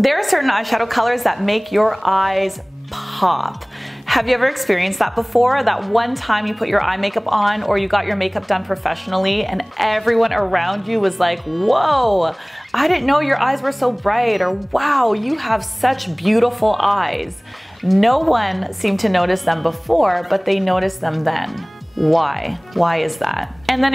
There are certain eyeshadow colors that make your eyes pop. Have you ever experienced that before? That one time you put your eye makeup on or you got your makeup done professionally and everyone around you was like, whoa, I didn't know your eyes were so bright or wow, you have such beautiful eyes. No one seemed to notice them before, but they noticed them then. Why? Why is that? And then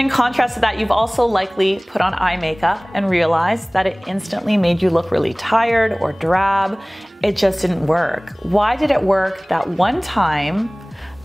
in contrast to that, you've also likely put on eye makeup and realized that it instantly made you look really tired or drab. It just didn't work. Why did it work that one time,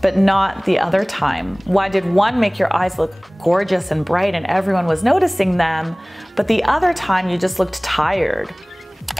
but not the other time? Why did one make your eyes look gorgeous and bright and everyone was noticing them, but the other time you just looked tired?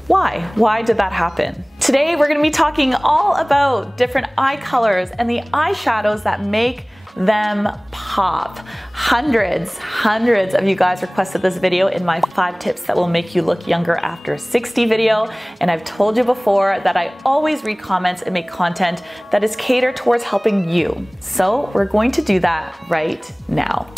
Why? Why did that happen? Today we're gonna be talking all about different eye colors and the eyeshadows that make them pop. Hundreds, hundreds of you guys requested this video in my five tips that will make you look younger after 60 video. And I've told you before that I always read comments and make content that is catered towards helping you. So we're going to do that right now.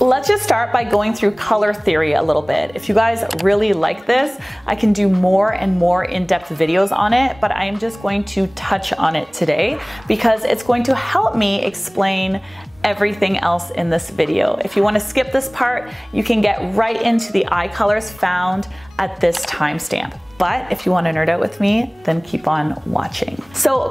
Let's just start by going through color theory a little bit. If you guys really like this, I can do more and more in-depth videos on it, but I am just going to touch on it today because it's going to help me explain everything else in this video. If you wanna skip this part, you can get right into the eye colors found at this timestamp. But if you want to nerd out with me, then keep on watching. So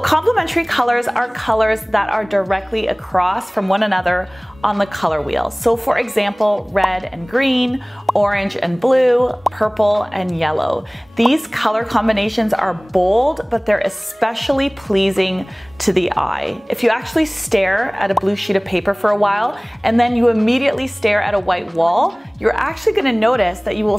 complementary colors are colors that are directly across from one another on the color wheel. So for example, red and green, orange and blue, purple and yellow. These color combinations are bold, but they're especially pleasing to the eye. If you actually stare at a blue sheet of paper for a while, and then you immediately stare at a white wall, you're actually gonna notice that you will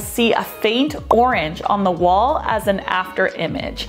see a faint orange on the wall as an after image.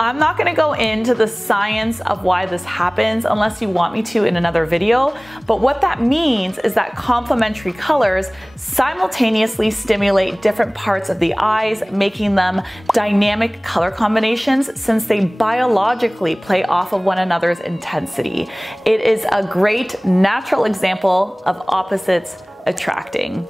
I'm not gonna go into the science of why this happens unless you want me to in another video, but what that means is that complementary colors simultaneously stimulate different parts of the eyes, making them dynamic color combinations since they biologically play off of one another's intensity. It is a great natural example of opposites attracting.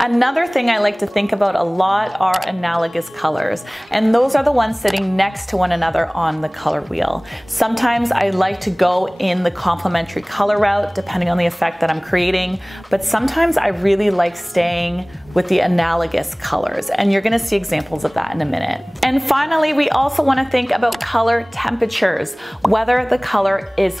Another thing I like to think about a lot are analogous colors, and those are the ones sitting next to one another on the color wheel. Sometimes I like to go in the complementary color route depending on the effect that I'm creating, but sometimes I really like staying with the analogous colors, and you're gonna see examples of that in a minute. And finally, we also wanna think about color temperatures, whether the color is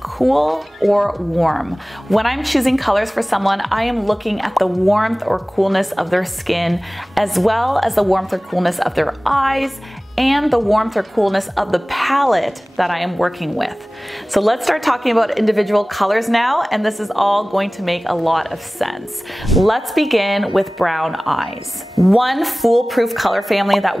cool or warm. When I'm choosing colors for someone, I am looking at the warmth or coolness of their skin, as well as the warmth or coolness of their eyes and the warmth or coolness of the palette that I am working with. So let's start talking about individual colors now, and this is all going to make a lot of sense. Let's begin with brown eyes. One foolproof color family that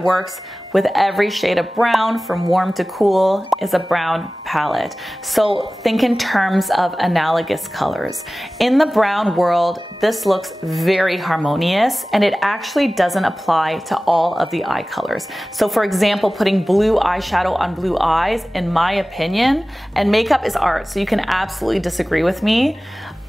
works with every shade of brown from warm to cool is a brown palette. So think in terms of analogous colors. In the brown world, this looks very harmonious and it actually doesn't apply to all of the eye colors. So for example, putting blue eyeshadow on blue eyes, in my opinion, and makeup is art, so you can absolutely disagree with me,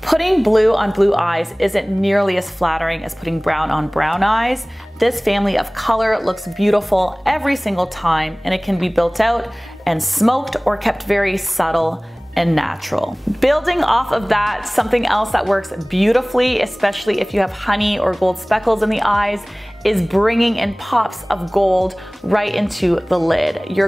Putting blue on blue eyes isn't nearly as flattering as putting brown on brown eyes. This family of color looks beautiful every single time and it can be built out and smoked or kept very subtle and natural. Building off of that, something else that works beautifully, especially if you have honey or gold speckles in the eyes, is bringing in pops of gold right into the lid. You're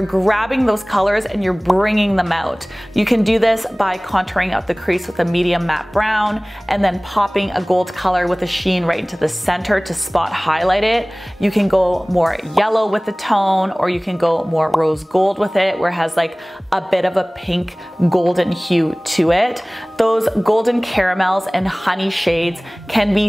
grabbing those colors and you're bringing them out. You can do this by contouring out the crease with a medium matte brown and then popping a gold color with a sheen right into the center to spot highlight it. You can go more yellow with the tone or you can go more rose gold with it where it has like a bit of a pink golden hue to it. Those golden caramels and honey shades can be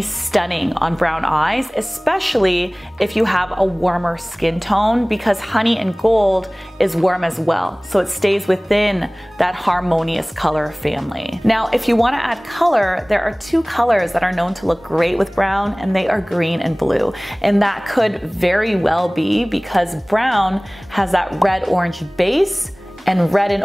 stunning on brown eyes, especially if you have a warmer skin tone because honey and gold is warm as well. So it stays within that harmonious color family. Now, if you wanna add color, there are two colors that are known to look great with brown and they are green and blue. And that could very well be because brown has that red orange base and red and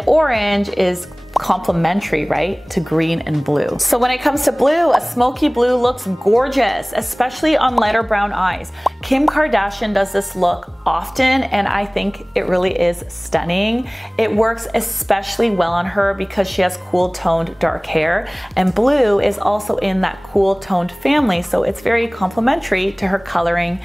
orange is complementary, right, to green and blue. So when it comes to blue, a smoky blue looks gorgeous, especially on lighter brown eyes. Kim Kardashian does this look often and I think it really is stunning. It works especially well on her because she has cool toned dark hair and blue is also in that cool toned family so it's very complementary to her coloring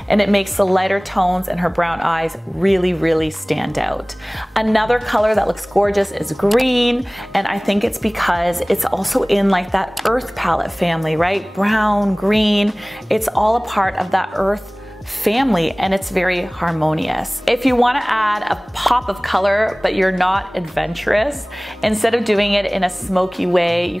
and it makes the lighter tones in her brown eyes really really stand out. Another color that looks gorgeous is green and I think it's because it's also in like that earth palette family, right? Brown, green, it's all a part of that earth family and it's very harmonious. If you wanna add a pop of color, but you're not adventurous, instead of doing it in a smoky way, you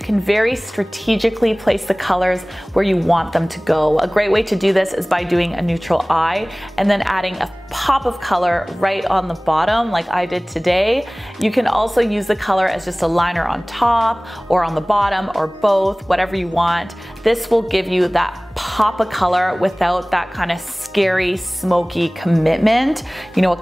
can very strategically place the colors where you want them to go. A great way to do this is by doing a neutral eye and then adding a pop of color right on the bottom like I did today. You can also use the color as just a liner on top or on the bottom or both, whatever you want. This will give you that pop of color without that kind of scary, smoky commitment. You know, a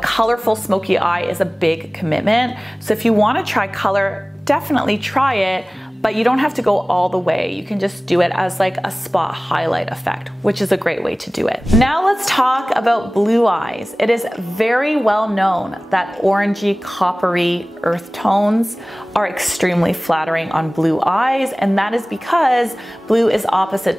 colorful smoky eye is a big commitment. So if you wanna try color, definitely try it but you don't have to go all the way. You can just do it as like a spot highlight effect, which is a great way to do it. Now let's talk about blue eyes. It is very well known that orangey, coppery earth tones are extremely flattering on blue eyes, and that is because blue is opposite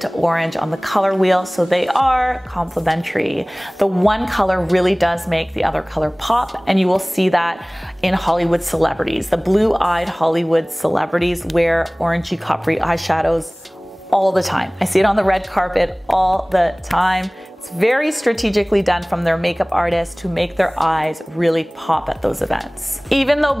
to orange on the color wheel, so they are complementary. The one color really does make the other color pop, and you will see that in Hollywood celebrities. The blue-eyed Hollywood celebrities wear orangey coppery eyeshadows all the time. I see it on the red carpet all the time. It's very strategically done from their makeup artist to make their eyes really pop at those events. Even though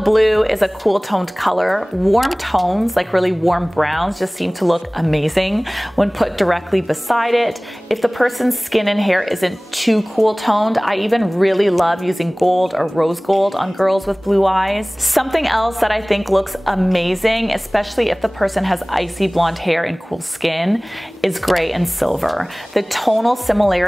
blue is a cool toned color, warm tones like really warm browns just seem to look amazing when put directly beside it. If the person's skin and hair isn't too cool toned, I even really love using gold or rose gold on girls with blue eyes. Something else that I think looks amazing, especially if the person has icy blonde hair and cool skin, is gray and silver. The tonal similarity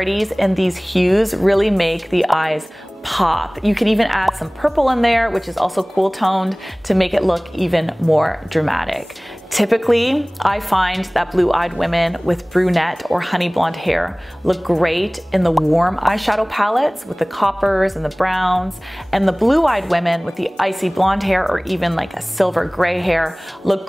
in these hues really make the eyes pop. You can even add some purple in there, which is also cool toned to make it look even more dramatic. Typically, I find that blue-eyed women with brunette or honey blonde hair look great in the warm eyeshadow palettes with the coppers and the browns, and the blue-eyed women with the icy blonde hair or even like a silver gray hair look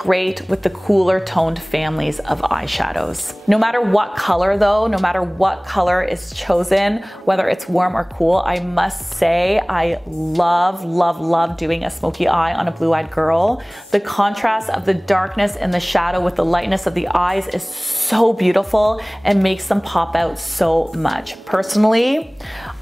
great with the cooler toned families of eyeshadows. No matter what color though, no matter what color is chosen, whether it's warm or cool, I must say I love, love, love doing a smoky eye on a blue-eyed girl. The contrast of the darkness darkness and the shadow with the lightness of the eyes is so beautiful and makes them pop out so much. Personally,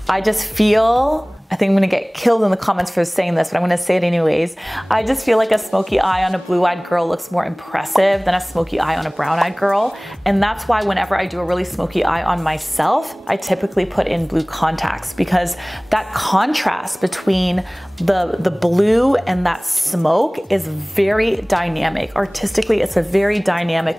I just feel I think I'm gonna get killed in the comments for saying this, but I'm gonna say it anyways. I just feel like a smoky eye on a blue-eyed girl looks more impressive than a smoky eye on a brown-eyed girl. And that's why whenever I do a really smoky eye on myself, I typically put in blue contacts because that contrast between the, the blue and that smoke is very dynamic. Artistically, it's a very dynamic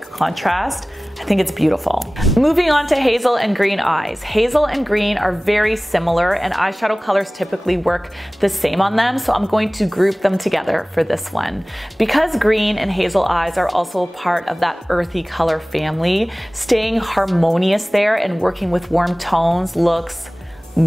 contrast. I think it's beautiful. Moving on to hazel and green eyes. Hazel and green are very similar and eyeshadow colors typically work the same on them, so I'm going to group them together for this one. Because green and hazel eyes are also part of that earthy color family, staying harmonious there and working with warm tones looks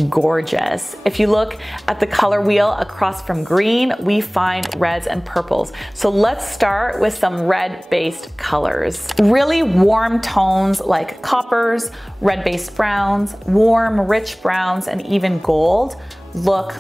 gorgeous. If you look at the color wheel across from green, we find reds and purples. So let's start with some red-based colors. Really warm tones like coppers, red-based browns, warm, rich browns, and even gold look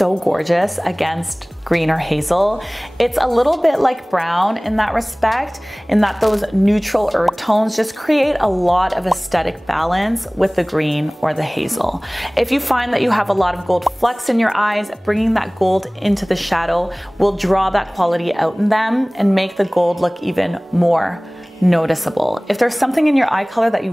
so gorgeous against green or hazel. It's a little bit like brown in that respect, in that those neutral earth tones just create a lot of aesthetic balance with the green or the hazel. If you find that you have a lot of gold flecks in your eyes, bringing that gold into the shadow will draw that quality out in them and make the gold look even more noticeable. If there's something in your eye color that you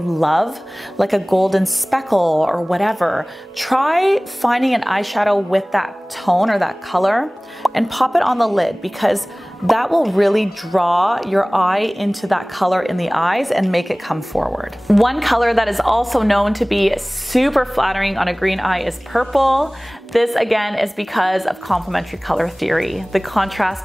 love, like a golden speckle or whatever, try finding an eyeshadow with that tone or that color and pop it on the lid because that will really draw your eye into that color in the eyes and make it come forward. One color that is also known to be super flattering on a green eye is purple. This again is because of complementary color theory. The contrast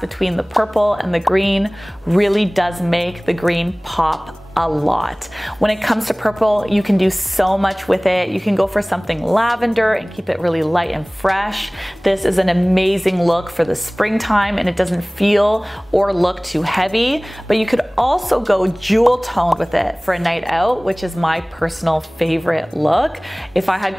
between the purple and the green really does make the green pop a lot. When it comes to purple, you can do so much with it. You can go for something lavender and keep it really light and fresh. This is an amazing look for the springtime and it doesn't feel or look too heavy, but you could also go jewel toned with it for a night out, which is my personal favorite look. If I had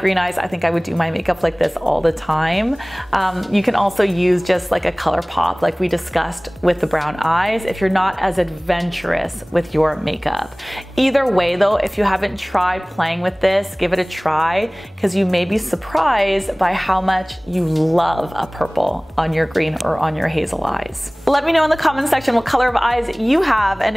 green eyes, I think I would do my makeup like this all the time. Um, you can also use just like a color pop like we discussed with the brown eyes if you're not as adventurous with your makeup up. Either way though, if you haven't tried playing with this, give it a try because you may be surprised by how much you love a purple on your green or on your hazel eyes. Let me know in the comment section what color of eyes you have and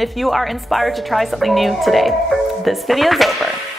if you are inspired to try something new today. This video is over.